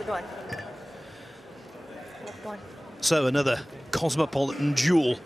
Good one. Good one. So another cosmopolitan duel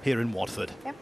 here in Watford. Yep.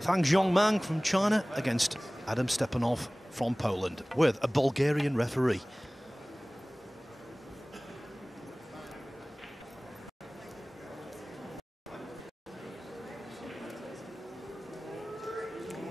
Fang Xiongman from China against Adam Stefanow from Poland with a Bulgarian referee.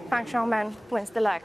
Fang Xiongman wins the leg.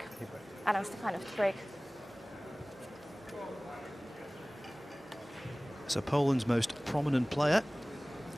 Adam Stefanow to break. So Poland's most prominent player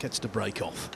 gets to break off.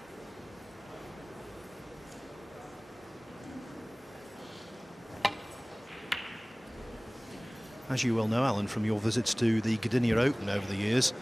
As you well know, Alan, from your visits to the Gdynia Open over the years,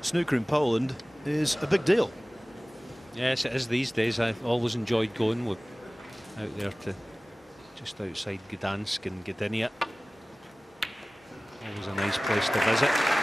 snooker in Poland is a big deal. Yes, it is these days. I've always enjoyed going with, out there to just outside Gdansk and Gdynia. Always a nice place to visit.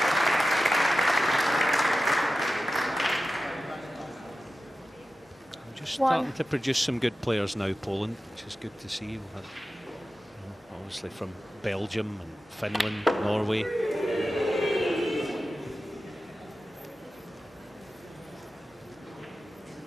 Just One. starting to produce some good players now, Poland, which is good to see. We've had, you know, obviously from Belgium and Finland, Norway.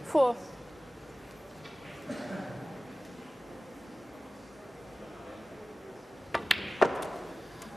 Four.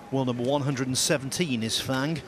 Well, number 117 is Fang.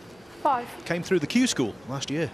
Five. Came through the Q school last year.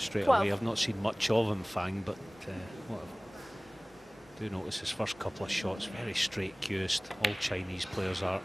Straight Twelve. away, I've not seen much of him, Fang, but uh, what I do notice his first couple of shots, very straight cued. All Chinese players are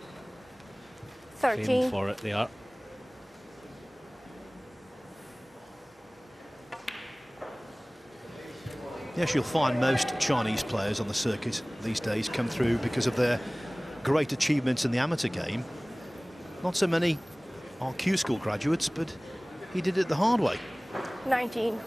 famed Thirteen. for it, they are. Yes, you'll find most Chinese players on the circuit these days come through because of their great achievements in the amateur game. Not so many are Q school graduates, but he did it the hard way. Nineteen.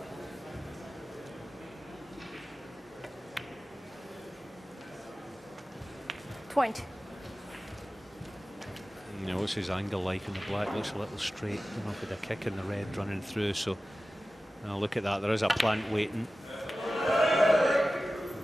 Twenty. You know, what's his angle like in the black? Looks a little straight. You know, with a kick in the red running through. So, now look at that. There is a plant waiting.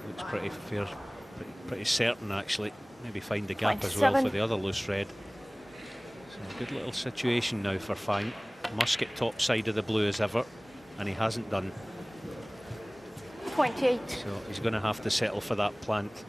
Looks pretty fair, pretty, pretty certain actually. Maybe find the gap as well for the other loose red. So a good little situation now for Fang. Musket top side of the blue as ever, and he hasn't done. Twenty-eight. So he's going to have to settle for that plant.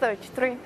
Thirty-three.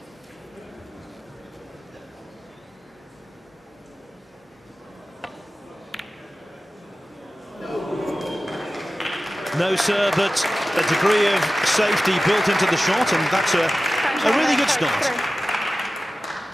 No, sir, but a degree of safety built into the shot, and that's a, a really good start.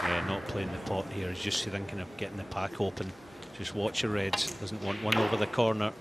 Yeah, not playing the pot here. He's just thinking of getting the pack open. Just watch your reds. Doesn't want one over the corner.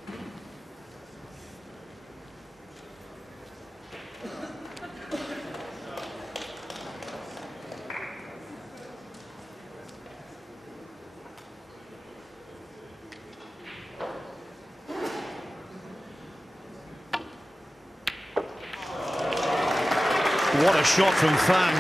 What a shot from Fang.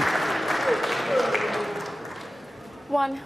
One.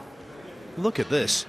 Look at this.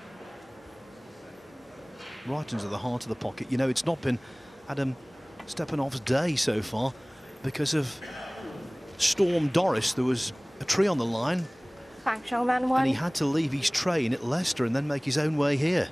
Right into the heart of the pocket. You know, it's not been Adam Stefanow's day so far because of Storm Doris. There was a tree on the line Fang Xiongman one. and he had to leave his train at Leicester and then make his own way here.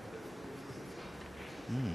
Hmm.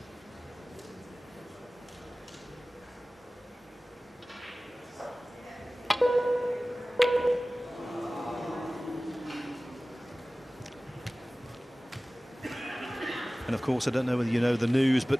And of course, I don't know whether you know the news, but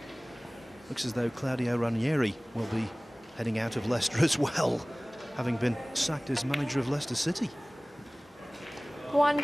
looks as though Claudio Ranieri will be heading out of Leicester as well, having been sacked as manager of Leicester City. One.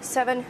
Seven.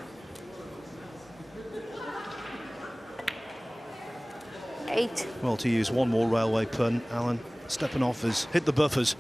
Eight. Well, to use one more railway pun, Alan, Stefanow has hit the buffers.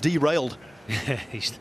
Derailed. he's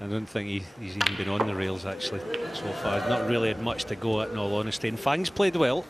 I don't think he, he's even been on the rails actually so far. He's not really had much to go at in all honesty. And Fang's played well.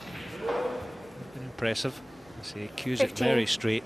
Been impressive. I say cues it 15. very straight.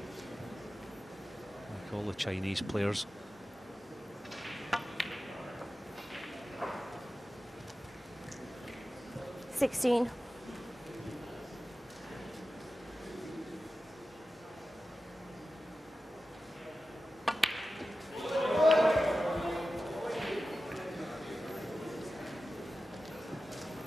Like all the Chinese players. Sixteen.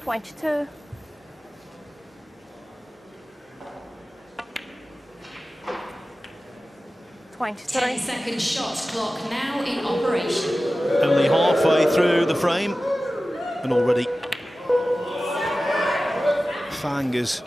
Twenty-two. Twenty-three. 10 second shot clock now in operation. Only halfway through the frame, and already Fang has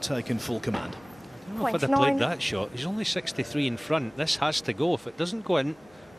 taken full command. I don't know if I'd have played that shot. He's only 63 in front. This has to go. If it doesn't go in,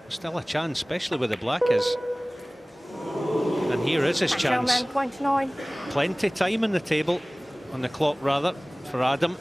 still a chance, especially where the black is. Here is his chance. Plenty time on the table, on the clock rather, for Adam.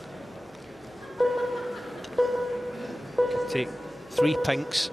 Could take three pinks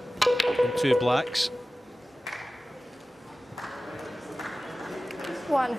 and two blacks. One.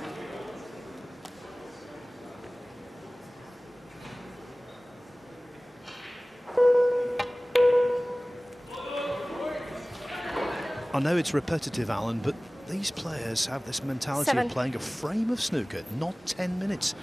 I know it's repetitive, Alan, but these players have this mentality Seven. of playing a frame of snooker, not 10 minutes.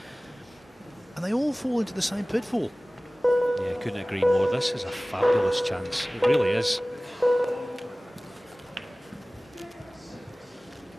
And they all fall into the same pitfall. Yeah, couldn't agree more. This is a fabulous chance. It really is.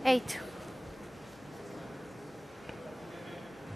Eight.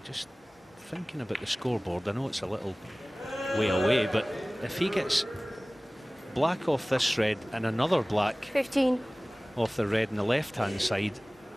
Just thinking about the scoreboard, I know it's a little way away, but if he gets black off this red and another black Fifteen. off the red on the left hand side,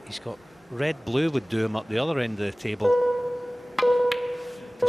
he's got red blue would do him up the other end of the table.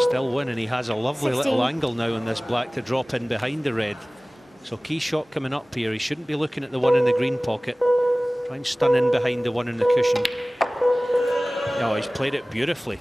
Still winning. he has a lovely 16. little angle now on this black to drop in behind the red. So key shot coming up here. He shouldn't be looking at the one in the green pocket. Try and stun in behind the one in the cushion. Oh, he's played it beautifully.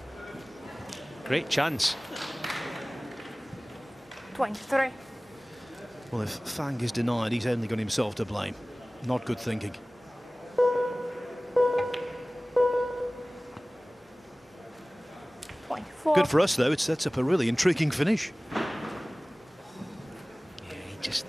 Great chance. Twenty-three. Well, if Fang is denied, he's only got himself to blame. Not good thinking. Good for us, though. It sets up a really intriguing finish. Yeah, he just.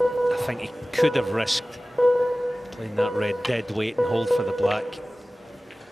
I think he could have risked playing that red dead weight and hold for the black.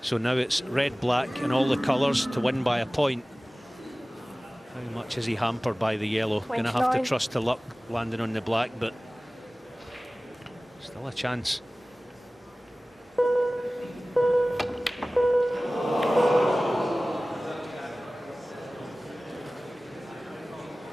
So now it's red, black, and all the colours to win by a point. How much is he hampered by the yellow? Going to have to trust to luck landing on the black, but still a chance.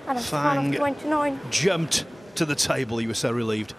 Adam Fang. Stefanow, twenty-nine. Jumped to the table. He was so relieved.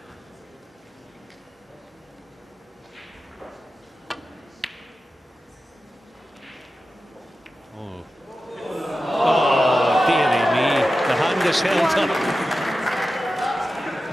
Oh. Oh, dearie me. The hand is held up.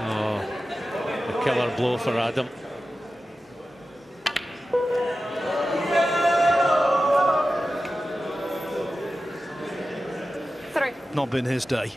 Oh, the blow for Adam. Three. Not been his day.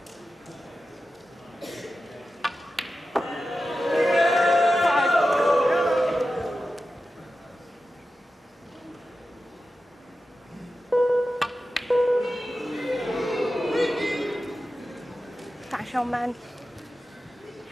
Five. Man.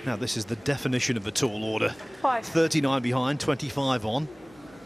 Now, this is the definition of a tall order. Five. 39 behind, 25 on.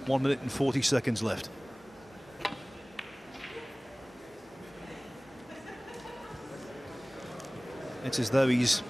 One minute and 40 seconds left. It's as though he's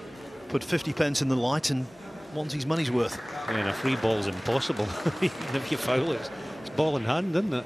put 50 pence in the light and wants his money's worth. I mean, a free ball's impossible. Even if you foul it, it's ball in hand, isn't it?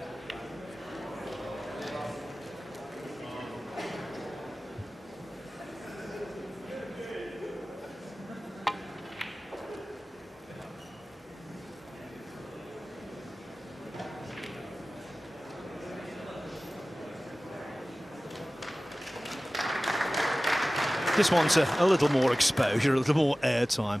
Just wants a, a little more exposure, a little more airtime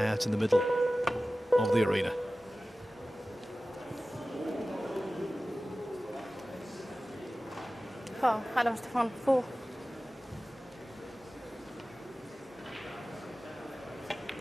out in the middle of the arena. Four. Adam Stefan, four.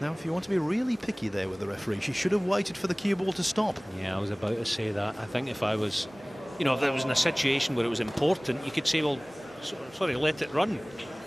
Now, if you want to be really picky there with the referee, she should have waited for the cue ball to stop. Yeah, I was about to say that. I think if I was, you know, if there was in a situation where it was important, you could say, well, so, sorry, let it run.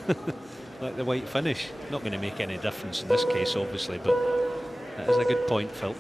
let the white finish. Not going to make any difference in this case, obviously, but that is a good point, Phil.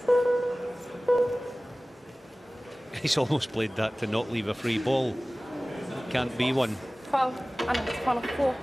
He's almost played that to not leave a free ball. It can't be one. 12, and it's one of oh four.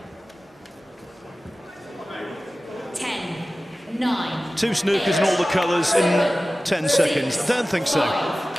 10, 9, Two snookers and all the colours in 10 seconds. Don't think so.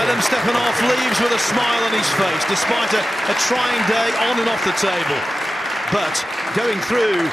Adam Stefanow leaves with a smile on his face, despite a, a trying day on and off the table. But going through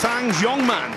Fang Xiongman.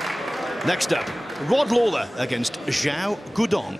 Next up, Rod Lawler against Zhao Gudong.